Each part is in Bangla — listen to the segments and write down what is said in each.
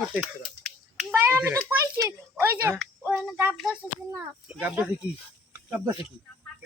করতে তোরা? ভাই আমি তো কইছি ওই যে হ্যাঁ? ওই না গাব দাস আছে না। গাবদাসে কি? গাবদাসে কি?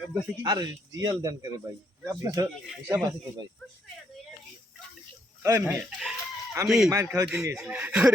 গাবদাসে কি? আর রিয়েল দেন করে ভাই। গাবদাসে হিসাব আছে তো ভাই। ওই মেয়ে আমি? মার খাওয়াতে নিয়েছি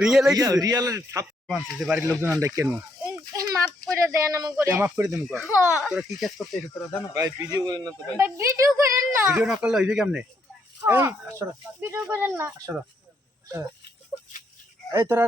রিয়েল রিয়েল রিয়েল থাপ মানছি যে বাড়ির লোকজন আনলে কেন? মাফ করে দেন আমার করে। মাফ করে দিন কর তোরা কি কাজ করতে এসো তোরা জানো? ভাই ভিডিও করেন না তো ভাই। ভাই ভিডিও করেন না। ভিডিও না করলে হইবে কেমনে? এই ভিডিও করেন না। আসো আসো। রে। এই তোরা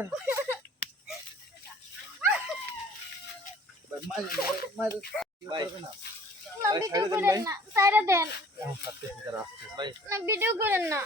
ভাই। না ভিডিও করেন না সাইরা দেন। ভাই। না ভিডিও করেন না।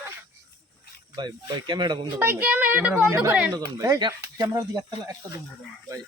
ভাই ভাই ক্যামেরাটা বন্ধ ভাই করুন বন্ধ করেন। বন্ধ করুন ভাই। ক্যামেরার দিকে একটা একটা দিন। ভাই।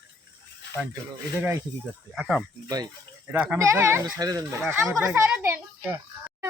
ফাইন তো এই জায়গায় আইছে কি করতে আকাম। ভাই। এটা আকামের ছাইরে দেন ভাই। আকামের করে দেন। হ্যাঁ।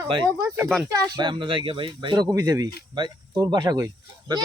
ভাই, ও বলছে একটু আসো ভাই আমরা যাই ভাই ভাই। তোরা কবি যাবি? ভাই। তোর বাসা কই? ভাই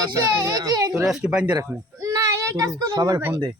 তোর। আজকে বাইন্দে রাখব না। এই কাজ করুন সবার ফোন দে।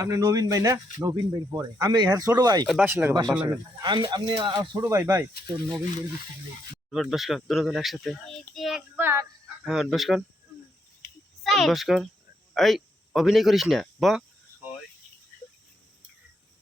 আপনি নবীন ভাই না? নবীন বের পরে। আমি হ্যাঁ ছোট ভাই। বাসা লাগে আমি আপনি ছোট ভাই ভাই। তোর নবীন বস কর দুজন একসাথে। একবার। হ্যাঁ বস কর। বস কর। এই অভিনয় করিস না ব।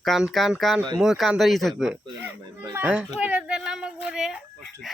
কান কান কান। মুখে কান দাঁড়িয়ে থাকবে। হ্যাঁ?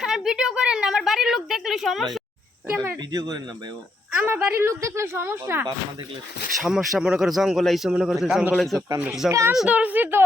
আর ভিডিও করেন না আমার বাড়ির লোক দেখলে সমস্যা। ক্যামেরা ভিডিও করেন না ভাই আমার বাড়ির লোক দেখলে সমস্যা। বাপ মা দেখলে সমস্যা মনে করো জঙ্গল আইছো মনে করো জঙ্গল আইছো। জঙ্গল কান ধরছি তো।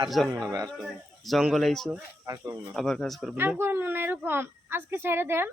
আর করব না ভাই আর করব না। আইছো। আর করব না। আবার কাজ করব আর করব না এরকম। আজকে ছেড়ে দেন।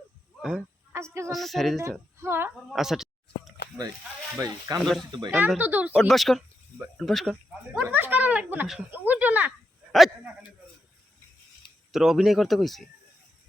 হ্যাঁ? আজকে জন্য ছেড়ে ছেড়ে দিতে? হ্যাঁ। আচ্ছা ভাই ভাই কান ধরছি তো ভাই। কান তো ধরছি। কর। বস কর বাস করা লাগবে না। উঠো না! তোর অভিনয় করতে কইছি?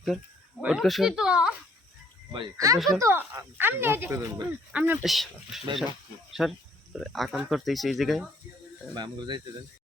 কর বস কর তো তোর আকাম করতেইছে এই জায়গায়?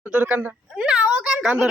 তোর কান্দা না ও কান কান্দর।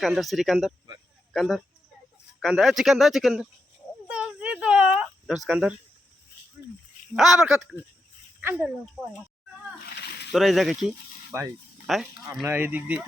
কেন শ্রী কান্দর কান্দর। কান্দর। এই তুই কান্দর তুই তো। দর্শ কান্দর। আবার কত পড়ে তোরা এই জায়গায় কি? ভাই হ্যাঁ? আমরা এই দিক দিয়ে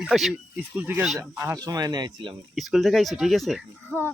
স্কুল- থেকে আসার সময় নিয়ে আইছিলাম। স্কুল থেকে আইছো? ঠিক আছে। হ্যাঁ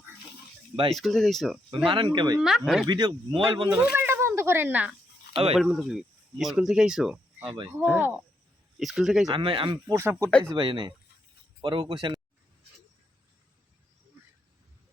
ভাই স্কুল থেকে আইছো? মারেন কে ভাই? ভিডিও মোবাইল বন্ধ করে। মোবাইলটা বন্ধ করেন না। মোবাইল কি? স্কুল থেকে আইছো? আ ভাই। স্কুল থেকে আইছো? আমি আমি প্রসাব করতেছি ভাই এনে। পরে ও কোশ্চেন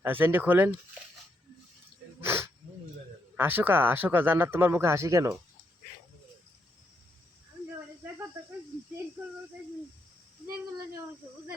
অ্যাসেন্ডে খোলেন। আশোকা আশোকা জান্নাত তোমার মুখে হাসি কেন?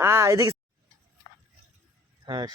আ এদিকে হ্যাঁ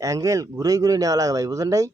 অ্যাঙ্গেল ঘুরে ঘুরে নেওয়া লাগে ভাই বুঝলেন নাই?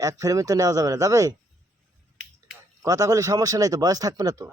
এক ফ্রেমে তো নেওয়া যাবে না যাবে? কথা বলে সমস্যা নাই তো বয়স থাকবে না তো।